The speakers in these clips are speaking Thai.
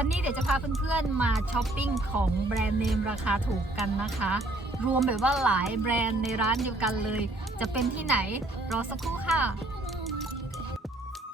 วันนี้เดี๋ยวจะพาเพื่อนๆมาช้อปปิ้งของแบรนด์เนมราคาถูกกันนะคะ รวมแบบว่าหลายแบรนด์ในร้านเดียวกันเลย จะเป็นที่ไหนรอสักครู่ค่ะ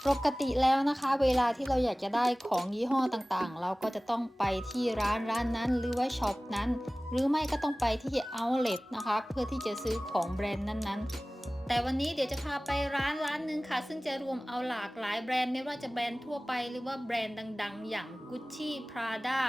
ปกติแล้วนะคะ เวลาที่เราอยากจะได้ของยี่ห้อต่างๆ เราก็จะต้องไปที่ร้านร้านนั้นหรือว่าช็อปนั้น หรือไม่ก็ต้องไปที่ outlet นะคะ เพื่อที่จะซื้อของแบรนด์นั้นๆ แต่วันนี้เดี๋ยวจะพาไปร้านร้านหนึ่งค่ะ ซึ่งจะรวมเอาหลากหลายแบรนด์ไม่ว่าจะแบรนด์ทั่วไปหรือว่าแบรนด์ดัง ๆ อย่าง Gucci Prada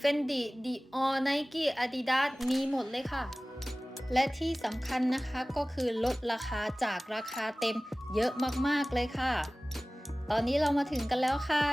Fendi Dior Nike Adidas มีหมดเลยค่ะ และที่สำคัญนะคะก็คือลดราคาจากราคาเต็มเยอะมากๆเลยค่ะ ตอนนี้เรามาถึงกันแล้วค่ะ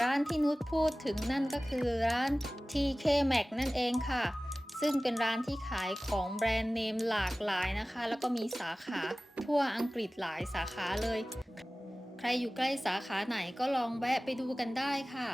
ร้านที่นุชพูดถึงนั่นก็คือร้าน TK Max นั่นเองค่ะ ซึ่งเป็นร้านที่ขายของแบรนด์เนมหลากหลายนะคะ แล้วก็มีสาขาทั่วอังกฤษหลายสาขาเลย ใครอยู่ใกล้สาขาไหนก็ลองแวะไปดูกันได้ค่ะ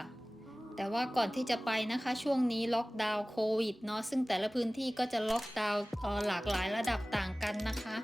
แต่ว่าก่อนที่จะไปนะคะ ช่วงนี้ล็อกดาวน์โควิดเนาะซึ่งแต่ละพื้นที่ก็จะล็อกดาวน์หลากหลายระดับต่างกันนะคะ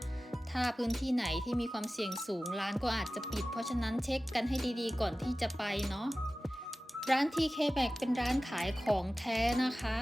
ถ้าพื้นที่ไหนที่มีความเสี่ยงสูงร้านก็อาจจะปิด เพราะฉะนั้นเช็คกันให้ดีๆ ก่อนที่จะไปเนาะร้าน TK Maxx เป็นร้านขายของแท้นะคะ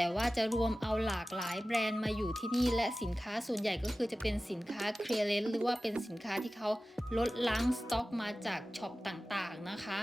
แต่ว่าจะรวมเอาหลากหลายแบรนด์มาอยู่ที่นี่และสินค้าส่วนใหญ่ก็คือจะเป็นสินค้าเคลียร์เลนหรือว่าเป็นสินค้าที่เขาลดล้างสต็อกมาจากช็อปต่างๆนะคะ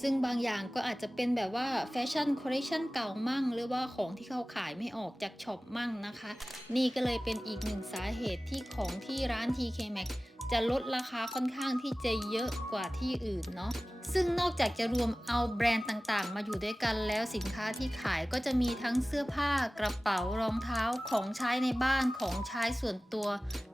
ซึ่งบางอย่างก็อาจจะเป็นแบบว่าแฟชั่นคอลเลคชันเก่ามั่ง หรือว่าของที่เขาขายไม่ออกจากช็อปมั่งนะคะ นี่ก็เลยเป็นอีกหนึ่งสาเหตุที่ของที่ร้าน TK Maxx จะลดราคาค่อนข้างที่จะเยอะกว่าที่อื่นเนาะซึ่งนอกจากจะรวมเอาแบรนด์ต่างๆ มาอยู่ด้วยกันแล้วสินค้าที่ขายก็จะมีทั้งเสื้อผ้ากระเป๋ารองเท้าของใช้ในบ้านของใช้ส่วนตัว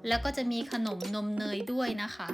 แล้วก็จะมีขนมนมเนยด้วยนะคะ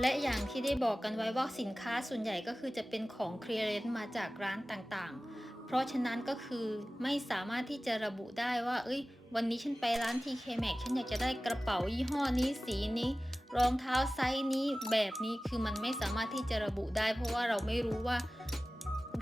และอย่างที่ได้บอกกันไว้ว่าสินค้าส่วนใหญ่ก็คือจะเป็นของเคลียร์เลนมาจากร้านต่างๆเพราะฉะนั้นก็คือไม่สามารถที่จะระบุได้ว่า เอ้ย วันนี้ฉันไปร้าน TK max ฉันอยากจะได้กระเป๋ายี่ห้อนี้สีนี้ รองเท้าไซส์นี้แบบนี้คือมันไม่สามารถที่จะระบุได้ เพราะว่าเราไม่รู้ว่า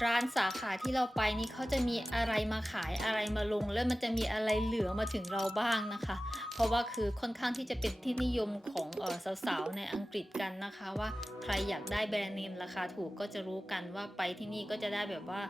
ร้านสาขาที่เราไปนี่เขาจะมีอะไรมาขายอะไรมาลง แล้วมันจะมีอะไรเหลือมาถึงเราบ้างนะคะ เพราะว่าคือค่อนข้างที่จะเป็นที่นิยมของออสาวๆในอังกฤษกันนะคะ ว่าใครอยากได้แบรนด์เนมราคาถูกก็จะรู้กันว่าไปที่นี่ก็จะได้แบบว่า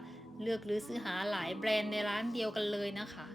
เลือกหรือซื้อหาหลายแบรนด์ในร้านเดียวกันเลยนะคะ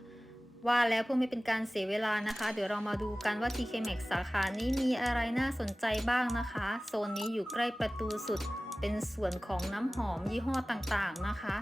ว่าแล้วเพื่อไม่เป็นการเสียเวลานะคะ เดี๋ยวเรามาดูกันว่า TK Max สาขานี้มีอะไรน่าสนใจบ้างนะคะ โซนนี้อยู่ใกล้ประตูสุด เป็นส่วนของน้ำหอมยี่ห้อต่างๆนะคะ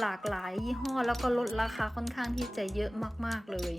หลากหลายยี่ห้อแล้วก็ลดราคาค่อนข้างที่จะเยอะมากๆเลย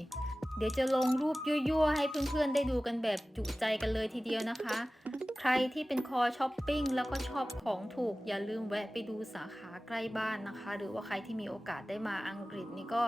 เดี๋ยวจะลงรูปยั่วๆ ให้เพื่อนๆ ได้ดูกันแบบจุใจกันเลยทีเดียวนะคะ ใครที่เป็นคอช้อปปิ้งแล้วก็ชอบของถูกอย่าลืมแวะไปดูสาขาใกล้บ้านนะคะ หรือว่าใครที่มีโอกาสได้มาอังกฤษนี่ก็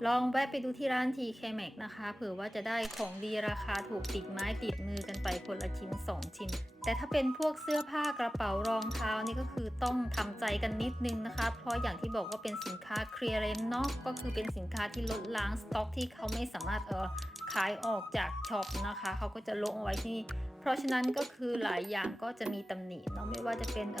ลองแวะไปดูที่ร้าน TK Maxx นะคะ เผื่อว่าจะได้ของดีราคาถูกติดไม้ติดมือกันไปคนละชิ้น 2 ชิ้น แต่ถ้าเป็นพวกเสื้อผ้ากระเป๋ารองเท้านี่ก็คือต้องทำใจกันนิดนึงนะคะ เพราะอย่างที่บอกว่าเป็นสินค้าเคลียร์เลนเนาะก็คือเป็นสินค้าที่ลดล้างสต็อกที่เขาไม่สามารถเออขายออกจากช็อปนะคะ เขาก็จะลงเอาไว้ที่นี่เพราะฉะนั้นก็คือหลายอย่างก็จะมีตำหนิเนาะไม่ว่าจะเป็นเอ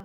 อ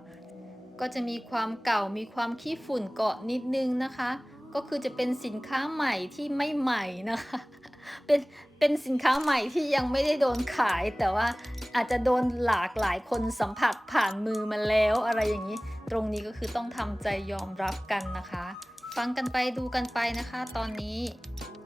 ก็จะมีความเก่ามีความขี้ฝุ่นเกาะนิดนึงนะคะ ก็คือจะเป็นสินค้าใหม่ที่ไม่ใหม่นะคะ เป็นเป็นสินค้าใหม่ที่ยังไม่ได้โดนขาย แต่ว่าอาจจะโดนหลากหลายคนสัมผัสผ่านมือมาแล้วอะไรอย่างนี้ ตรงนี้ก็คือต้องทำใจยอมรับกันนะคะ ฟังกันไปดูกันไปนะคะ ตอนนี้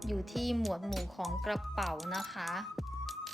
อยู่ที่หมวดหมู่ของกระเป๋านะคะ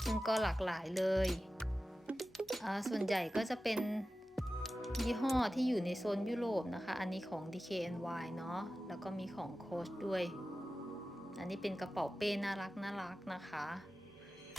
ซึ่งก็หลากหลายเลยอ่าส่วนใหญ่ก็จะเป็น ยี่ห้อที่อยู่ในโซนยุโรปนะคะ อันนี้ของ DKNY เนาะแล้วก็มีของโคชด้วย อันนี้เป็นกระเป๋าเป้น่ารักน่ารักนะคะ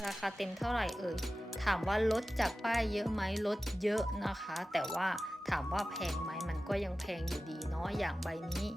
ราคาเต็มเท่าไหร่เอ่ย ถามว่าลดจากป้ายเยอะไหมลดเยอะนะคะ แต่ว่าถามว่าแพงไหมมันก็ยังแพงอยู่ดีเนาะอย่างใบนี้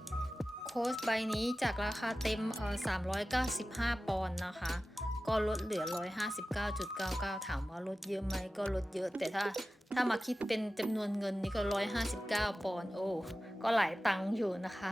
โค้ชใบนี้จากราคาเต็มเอ่อ395 ปอนด์นะคะ ก็ลดเหลือ 159.99 ถามว่าลดเยอะไหมก็ลดเยอะ แต่ถ้าถ้ามาคิดเป็นจำนวนเงินนี่ก็ 159 ปอนด์โอ้ก็หลายตังค์อยู่นะคะ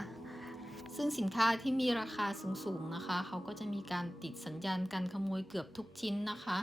ซึ่งสินค้าที่มีราคาสูงๆนะคะ เขาก็จะมีการติดสัญญาณการขโมยเกือบทุกชิ้นนะคะ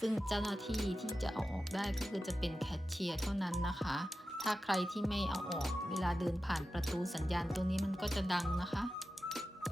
ซึ่งเจ้าหน้าที่ที่จะเอาออกได้ก็คือจะเป็นแคชเชียร์เท่านั้นนะคะ ถ้าใครที่ไม่เอาออก เวลาเดินผ่านประตูสัญญาณตัวนี้มันก็จะดังนะคะ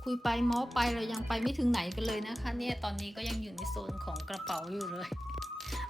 คุยไปเมาส์ไปเรายังไปไม่ถึงไหนกันเลยนะคะ เนี่ยตอนนี้ก็ยังอยู่ในโซนของกระเป๋าอยู่เลย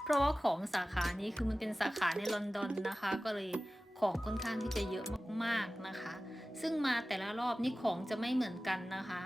เพราะว่าของสาขานี้คือมันเป็นสาขาในลอนดอนนะคะ ก็เลยขของค่อนข้างที่จะเยอะมากๆนะคะ ซึ่งมาแต่ละรอบนี่ของจะไม่เหมือนกันนะคะ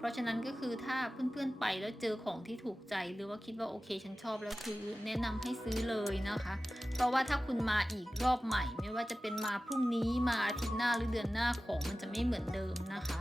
เพราะฉะนั้นก็คือถ้าเพื่อนๆไปแล้วเจอของที่ถูกใจ หรือว่าคิดว่าโอเคฉันชอบแล้วคือแนะนำให้ซื้อเลยนะคะ เพราะว่าถ้าคุณมาอีกรอบใหม่ ไม่ว่าจะเป็นมาพรุ่งนี้มาอาทิตย์หน้าหรือเดือนหน้าของมันจะไม่เหมือนเดิมนะคะ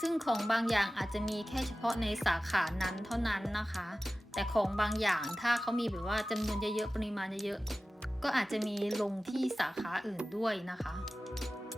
ซึ่งของบางอย่างอาจจะมีแค่เฉพาะในสาขานั้นเท่านั้นนะคะ แต่ของบางอย่างถ้าเขามีแบบว่าจำนวนเยอะๆปริมาณเยอะๆก็อาจจะมีลงที่สาขาอื่นด้วยนะคะ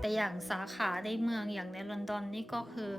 แต่อย่างสาขาในเมืองอย่างในลอนดอนนี่ก็คือ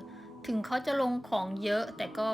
ถึงเขาจะลงของเยอะแต่ก็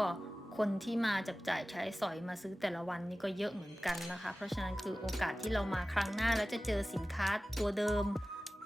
คนที่มาจับจ่ายใช้สอยมาซื้อแต่ละวันนี่ก็เยอะเหมือนกันนะคะ เพราะฉะนั้นคือโอกาสที่เรามาครั้งหน้าแล้วจะเจอสินค้าตัวเดิม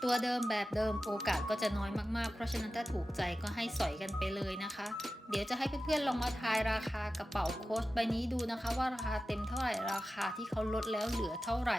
ตัวเดิมแบบเดิมโอกาสก็จะน้อยมากๆ เพราะฉะนั้นถ้าถูกใจก็ให้สอยกันไปเลยนะคะ เดี๋ยวจะให้เพื่อนๆลองมาทายราคากระเป๋าโค้ชใบนี้ดูนะคะ ว่าราคาเต็มเท่าไหร่ราคาที่เขาลดแล้วเหลือเท่าไหร่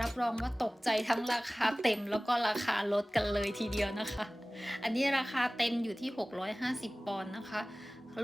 รับรองว่าตกใจทั้งราคาเต็มแล้วก็ราคาลดกันเลยทีเดียวนะคะ อันนี้ราคาเต็มอยู่ที่ 650 ปอนด์นะคะ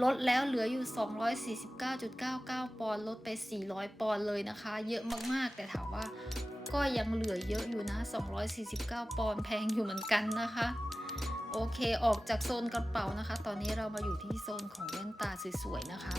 ลดแล้วเหลืออยู่ 249.99 ปอนด์ลดไป 400 ปอนด์เลยนะคะ เยอะมากๆ แต่ถามว่าก็ยังเหลือเยอะอยู่นะ 249 ปอนด์แพงอยู่เหมือนกันนะคะ โอเคออกจากโซนกระเป๋านะคะ ตอนนี้เรามาอยู่ที่โซนของแว่นตาสวยๆนะคะ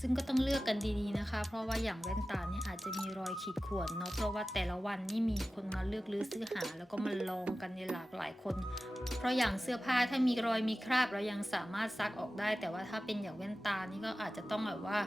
ซึ่งก็ต้องเลือกกันดีๆนะคะ เพราะว่าอย่างแว่นตาเนี่ยอาจจะมีรอยขีดข่วนเนาะเพราะว่าแต่ละวันนี่มีคนมาเลือกซื้อซื้อหา แล้วก็มาลองกันในหลากหลายคน เพราะอย่างเสื้อผ้าถ้ามีรอยมีคราบเรายังสามารถซักออกได้ แต่ว่าถ้าเป็นอย่างแว่นตานี่ก็อาจจะต้องแบบว่า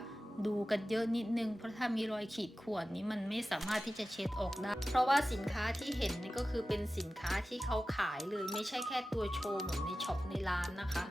ดูกันเยอะนิดนึง เพราะถ้ามีรอยขีดข่วนนี้มันไม่สามารถที่จะเช็ดออกได้ เพราะว่าสินค้าที่เห็นนี่ก็คือเป็นสินค้าที่เขาขายเลยไม่ใช่แค่ตัวโชว์เหมือนในช็อปในร้านนะคะ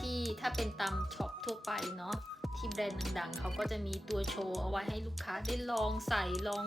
ที่ถ้าเป็นตามช็อปทั่วไปเนาะที่แบรนด์ดังๆเขาก็จะมีตัวโชว์เอาไว้ให้ลูกค้าได้ลองใส่ลอง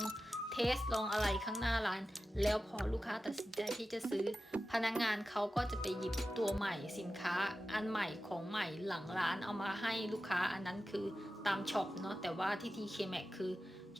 เทสลองอะไรข้างหน้าร้าน แล้วพอลูกค้าตัดสินใจที่จะซื้อ พนักงานเขาก็จะไปหยิบตัวใหม่สินค้า อันใหม่ของใหม่หลังร้านเอามาให้ลูกค้าอันนั้นคือ ตามช็อปเนาะแต่ว่าที่ TK Maxx คือ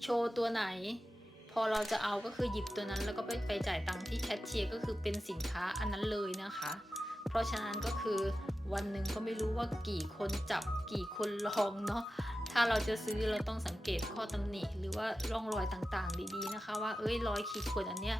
โชว์ตัวไหน พอเราจะเอาก็คือหยิบตัวนั้นแล้วก็ไปไปจ่ายตังค์ที่แคชเชียร์ก็คือเป็นสินค้าอันนั้นเลยนะคะ เพราะฉะนั้นก็คือวันหนึ่งก็ไม่รู้ว่ากี่คนจับกี่คนลองเนาะถ้าเราจะซื้อเราต้องสังเกตข้อตำหนิหรือว่าร่องรอยต่างๆ ดีๆนะคะ ว่าเอ้ยรอยขีดข่วนอันเนี้ย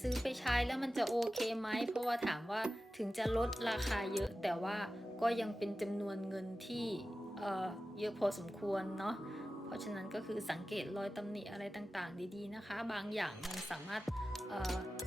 ซื้อไปใช้แล้วมันจะโอเคไหมเพราะว่าถามว่าถึงจะลดราคาเยอะแต่ว่าก็ยังเป็นจำนวนเงินที่ เยอะพอสมควรเนาะเพราะฉะนั้นก็คือสังเกตรอยตำหนิอะไรต่างๆ ดีๆนะคะ บางอย่างมันสามารถ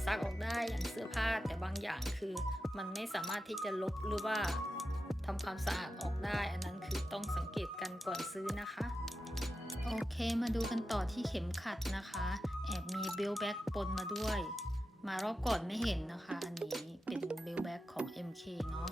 ซักออกได้อย่างเสื้อผ้าแต่บางอย่างคือมันไม่สามารถที่จะลบหรือว่าทำความสะอาดออกได้ อันนั้นคือต้องสังเกตกันก่อนซื้อนะคะโอเคมาดูกันต่อที่เข็มขัดนะคะ แอบมีเบลแบ็กปนมาด้วย มารอบก่อนไม่เห็นนะคะ อันนี้เป็นเบลแบ็กของ MK เนาะ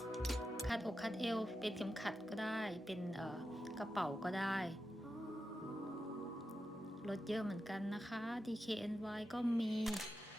คาดอกคาดเอว เป็นเข็มขัดก็ได้ เป็นเอ่อกระเป๋าก็ได้ ลดเยอะเหมือนกันนะคะ DKNY ก็มี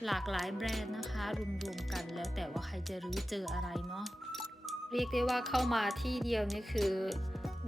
หลากหลายแบรนด์นะคะ รวมๆกันแล้วแต่ว่าใครจะรื้อเจออะไรเนาะเรียกได้ว่าเข้ามาที่เดียวนี่คือ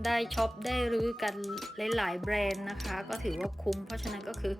ได้ช็อปได้รื้อกันหลายๆแบรนด์นะคะ ก็ถือว่าคุ้ม เพราะฉะนั้นก็คือ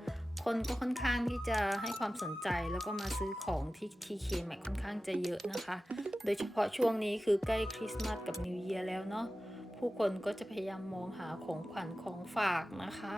คนก็ค่อนข้างที่จะให้ความสนใจแล้วก็มาซื้อของที่ TK Maxx ค่อนข้างจะเยอะนะคะ โดยเฉพาะช่วงนี้คือใกล้คริสต์มาสกับนิว e ย r แล้วเนาะผู้คนก็จะพยายามมองหาของขวัญของฝากนะคะ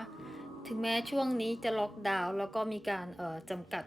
ถึงแม้ช่วงนี้จะล็อกดาวน์แล้วก็มีการเอ่อจำกัด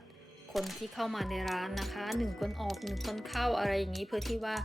คนที่เข้ามาในร้านนะคะหนึ่งคนออกหนึ่งคนเข้าอะไรอย่างนี้เพื่อที่ว่า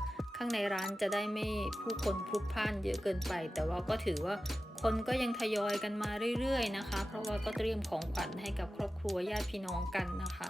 ข้างในร้านจะได้ไม่ผู้คนพลุกพล่านเยอะเกินไป แต่ว่าก็ถือว่าคนก็ยังทยอยกันมาเรื่อยๆนะคะ เพราะว่าก็เตรียมของขวัญให้กับครอบครัวญาติพี่น้องกันนะคะ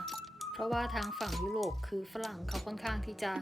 เพราะว่าทางฝั่งยุโรปคือฝรั่งเขาค่อนข้างที่จะ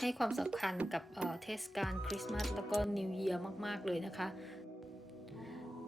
ให้ความสำคัญกับเเทศกาลคริสต์มาสแล้วก็นิว e ย r มากๆเลยนะคะ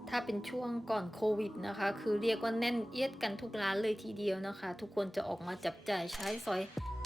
ถ้าเป็นช่วงก่อนโควิดนะคะ คือเรียกว่าแน่นเอียดกันทุกร้านเลยทีเดียวนะคะ ทุกคนจะออกมาจับจ่ายใช้สอย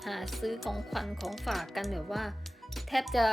หาซื้อของขวัญของฝากกันแบบว่า ทบจะ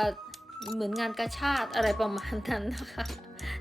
เหมือนงานกาชาติอะไรประมาณนั้นนะคะ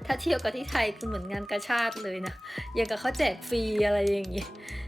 ถ้าเที่ยบกับที่ไทยคือเหมือนงานกาชาติเลยนะอย่างกับเขาแจกฟรีอะไรอย่างนี้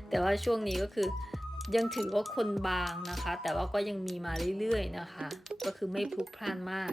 แต่ว่าช่วงนี้ก็คือยังถือว่าคนบางนะคะ แต่ว่าก็ยังมีมาเรื่อยๆนะคะ ก็คือไม่พลุกพล่านมาก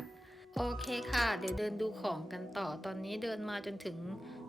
โอเคค่ะ เดี๋ยวเดินดูของกันต่อ ตอนนี้เดินมาจนถึง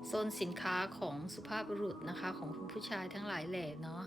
โซนสินค้าของสุภาพบุรุษนะคะ ของคุณผู้ชายทั้งหลายแหล่เนาะ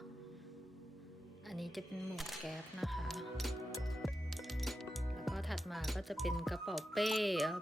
อันนี้จะเป็นหมวกแก๊ปนะคะ ถัดมาก็จะเป็นกระเป๋าเป้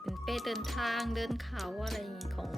เป็นเป้เดินทางเดินเขาอะไรอย่างงี้ของ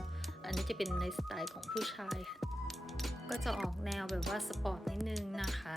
อันนี้จะเป็นในสไตล์ของผู้ชาย ก็จะออกแนวแบบว่าสปอร์ตนิดนึงนะคะ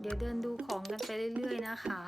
เดี๋ยวเดินดูของกันไปเรื่อยๆนะคะ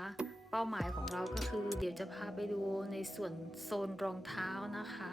เป้าหมายของเราก็คือเดี๋ยวจะพาไปดูในส่วนโซนรองเท้านะคะ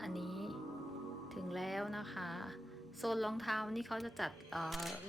อันนี้ถึงแล้วนะคะโซนรองเท้านี่เขาจะจัดเ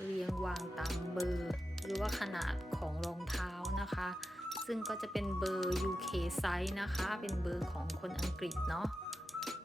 เรียงวางตามเบอร์ หรือว่าขนาดของรองเท้านะคะ ซึ่งก็จะเป็นเบอร์ UK size นะคะ เป็นเบอร์ของคนอังกฤษเนาะ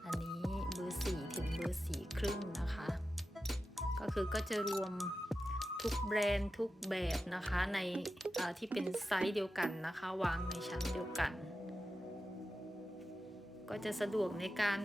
อันนี้เบอร์ 4 ถึงเบอร์ 4 ครึ่งนะคะ ก็คือก็จะรวมทุกแบรนด์ทุกแบบนะคะในที่เป็นไซส์เดียวกันนะคะ วางในชั้นเดียวกัน ก็จะสะดวกในการ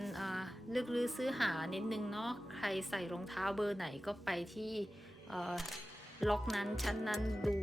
เลือกซื้อซื้อหานิดนึงเนาะใครใส่รองเท้าเบอร์ไหนก็ไปที่ ล็อกนั้นชั้นนั้นดู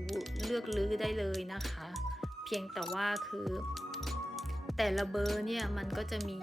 เลือกลื้อได้เลยนะคะ เพียงแต่ว่าคือ แต่ละเบอร์เนี่ยมันก็จะมี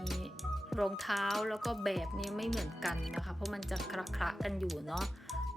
รองเท้าแล้วก็แบบเนี่ยไม่เหมือนกันนะคะ เพราะมันจะคละคละกันอยู่เนาะ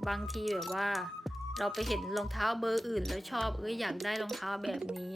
บางทีแบบว่า เราไปเห็นรองเท้าเบอร์อื่น แล้วชอบเอ้ยอยากได้รองเท้าแบบนี้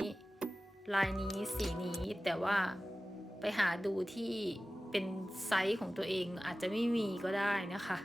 ลายนี้สีนี้แต่ว่าไปหาดูที่เป็นไซส์ของตัวเองอาจจะไม่มีก็ได้นะคะ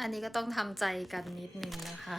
อันนี้ก็ต้องทำใจกันนิดนึงนะคะ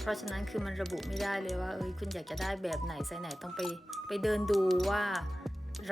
เพราะฉะนั้นคือมันระบุไม่ได้เลยว่าเอ้ยคุณอยากจะได้แบบไหนไซส์ไหนต้องไปไปเดินดูว่า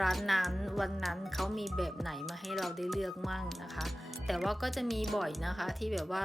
ร้านนั้นวันนั้นเขามีแบบไหนมาให้เราได้เลือกมั่งนะคะ แต่ว่าก็จะมีบ่อยนะคะที่แบบว่า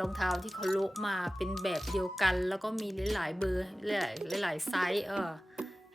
รองเท้าที่เขาโละมาเป็นแบบเดียวกัน แล้วก็มีหลายๆเบอร์หลายหลายไซส์เออ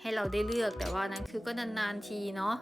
ให้เราได้เลือกแต่ว่านั้นคือก็นานๆทีเนาะ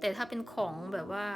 แต่ถ้าเป็นของแบบว่า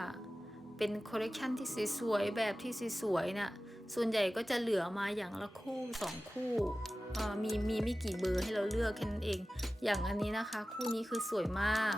เป็นคอลเลกชันที่สวยๆแบบที่สวยๆน่ะ ส่วนใหญ่ก็จะเหลือมาอย่างละคู่สองคู่มีมีไม่กี่เบอร์ให้เราเลือกแค่นั้นเอง อย่างอันนี้นะคะ คู่นี้คือสวยมาก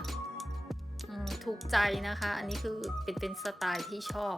ถูกใจนะคะ อันนี้คือเป็นเป็นสไตล์ที่ชอบ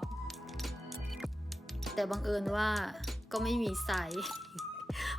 แต่บังเอิญว่าก็ไม่มีไซส์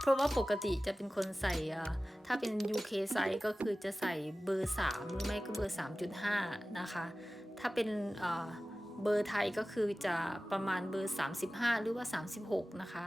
เพราะว่าปกติจะเป็นคนใส่ถ้าเป็น UK ไซส์ก็คือจะใส่เบอร์ 3 หรือไม่ก็เบอร์ 3.5 นะคะ ถ้าเป็นอ่า เบอร์ไทยก็คือจะประมาณเบอร์ 35 หรือว่า 36 นะคะ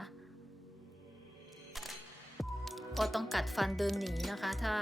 ก็ต้องกัดฟันเดินหนีนะคะ ถ้า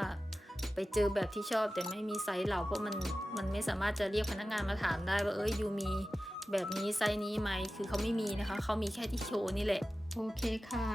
ไปเจอแบบที่ชอบแต่ไม่มีไซส์เราเพราะมันมันไม่สามารถจะเรียกพนักงานมาถามได้ว่าเอ้ยยูมีแบบนี้ไซส์นี้ไหมคือเขาไม่มีนะคะเขามีแค่ที่โชว์นี่แหละ โอเคค่ะ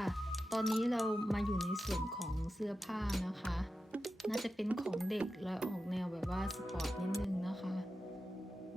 ตอนนี้เรามาอยู่ในส่วนของเสื้อผ้านะคะ น่าจะเป็นของเด็กและออกแนวแบบว่าสปอร์ตนิดนึงนะคะ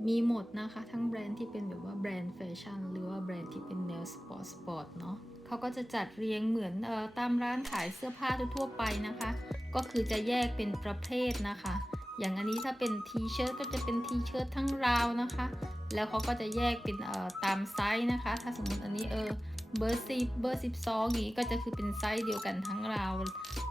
มีหมดนะคะ ทั้งแบรนด์ที่เป็นแบบว่าแบรนด์แฟชั่นหรือว่าแบรนด์ที่เป็นแนวสปอร์ตสปอร์ตเนาะเขาก็จะจัดเรียงเหมือนเออตามร้านขายเสื้อผ้าทั่วไปนะคะ ก็คือจะแยกเป็นประเภทนะคะ อย่างอันนี้ถ้าเป็นทีเชิ้ตก็จะเป็นทีเชิ้ตทั้งราวนะคะ แล้วเขาก็จะแยกเป็นเอ่อตามไซส์นะคะ ถ้าสมมติอันนี้เออเบอร์สิบเบอร์สิบสองอย่างนี้ก็จะคือเป็นไซส์เดียวกันทั้งราว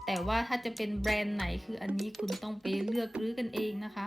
แต่ว่าถ้าจะเป็นแบรนด์ไหนคืออันนี้คุณต้องไปเลือกรื้อกันเองนะคะ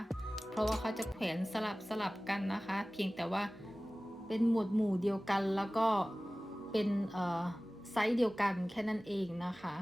เพราะว่าเขาจะแขวนสลับสลับกันนะคะ เพียงแต่ว่าเป็นหมวดหมู่เดียวกันแล้วก็เป็นไซส์เดียวกันแค่นั้นเองนะคะ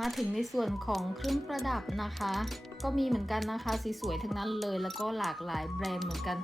มาถึงในส่วนของเครื่องประดับนะคะ ก็มีเหมือนกันนะคะสีสวยทั้งนั้นเลยแล้วก็หลากหลายแบรนด์เหมือนกัน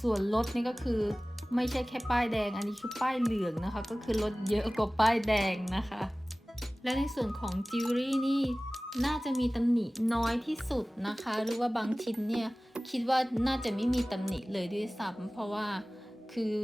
ส่วนลดนี่ก็คือไม่ใช่แค่ป้ายแดง อันนี้คือป้ายเหลืองนะคะ ก็คือลดเยอะกว่าป้ายแดงนะคะ และในส่วนของจิวเวลรี่นี่น่าจะมีตำหนิน้อยที่สุดนะคะ หรือว่าบางชิ้นเนี่ย คิดว่าน่าจะไม่มีตำหนิเลยด้วยซ้ำเพราะว่าคือ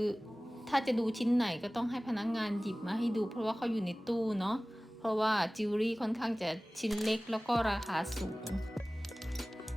ถ้าจะดูชิ้นไหนก็ต้องให้พนักงานหยิบมาให้ดูเพราะว่าเขาอยู่ในตู้เนาะเพราะว่าจิวเวลรี่ค่อนข้างจะชิ้นเล็กแล้วก็ราคาสูง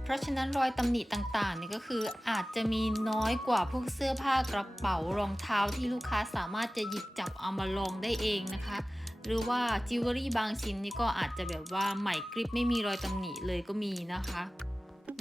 เพราะฉะนั้นรอยตำหนิต่างๆนี่ก็คืออาจจะมีน้อยกว่าพวกเสื้อผ้ากระเป๋ารองเท้าที่ลูกค้าสามารถจะหยิบจับเอามาลองได้เองนะคะ หรือว่าจิวเวลรี่บางชิ้นนี่ก็อาจจะแบบว่าใหม่กริบไม่มีรอยตำหนิเลยก็มีนะคะ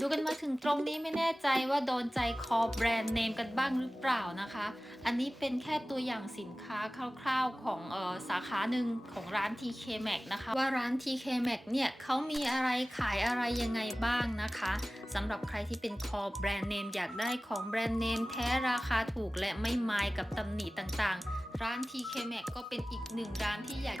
ดูกันมาถึงตรงนี้ไม่แน่ใจว่าโดนใจคอแบรนด์เนมกันบ้างหรือเปล่านะคะ อันนี้เป็นแค่ตัวอย่างสินค้าคร่าวๆของออสาขาหนึ่งของร้าน TK Max นะคะ ว่าร้าน TK Max เนี่ยเขามีอะไรขายอะไรยังไงบ้างนะคะสำหรับใครที่เป็นคอแบรนด์เนมอยากได้ของแบรนด์เนมแท้ราคาถูกและไม่ไมายกับตำหนิต่างๆร้าน TK Max ก็เป็นอีกหนึ่งร้านที่อยาก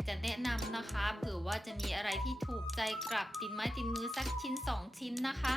จะแนะนำนะคะ เผื่อว่าจะมีอะไรที่ถูกใจกลับติดไม้ติดมือสักชิ้น 2 ชิ้นนะคะ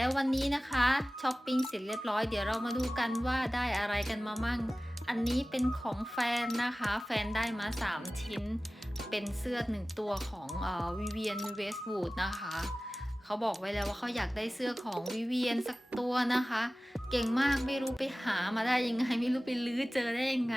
แล้ววันนี้นะคะช้อปปิ้งเสร็จเรียบร้อยเดี๋ยวเรามาดูกันว่าได้อะไรกันมามั่ง อันนี้เป็นของแฟนนะคะ แฟนได้มา 3 ชิ้น เป็นเสื้อหนึ่งตัวของวิเวียนเวส w ูดนะคะเขาบอกไว้แล้วว่าเขาอยากได้เสื้อของวิเวียนสักตัวนะคะ เก่งมากไม่รู้ไปหามาได้ยังไง ไม่รู้ไปลื้อเจอได้ยังไง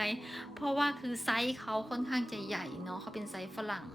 เพราะว่าคือไซส์เขาค่อนข้างจะใหญ่เนาะเขาเป็นไซส์ฝรั่ง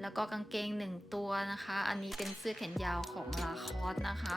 แล้วก็กางเกงหนึ่งตัวนะคะ อันนี้เป็นเสื้อแขนยาวของลาคอสนะคะ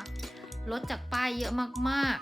ลดจากป้ายเยอะมาก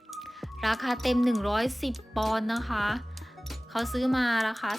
ๆ ราคาเต็ม 110 ปอนด์นะคะ เขาซื้อมาราคา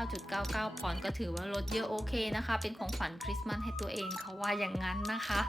39.99 ปอนด์ก็ถือว่าลดเยอะโอเคนะคะ เป็นของขวัญคริสต์มาสให้ตัวเองเขาว่าอย่างนั้นนะคะ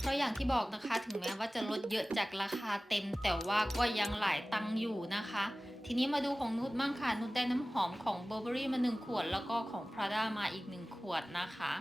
เพราะอย่างที่บอกนะคะถึงแม้ว่าจะลดเยอะจากราคาเต็มแต่ว่าก็ยังหลายตังอยู่นะคะ ทีนี้มาดูของนุชบ้างค่ะ นุชได้น้ำหอมของเบอร์เบอรี่มา 1 ขวด แล้วก็ของ Prada มาอีก 1 ขวดนะคะ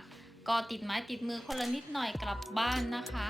ก็ติดไม้ติดมือคนละนิดหน่อยกลับบ้านนะคะ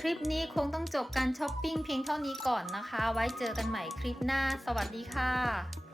คลิปนี้คงต้องจบการช้อปปิ้งเพียงเท่านี้ก่อนนะคะ ไว้เจอกันใหม่คลิปหน้า สวัสดีค่ะ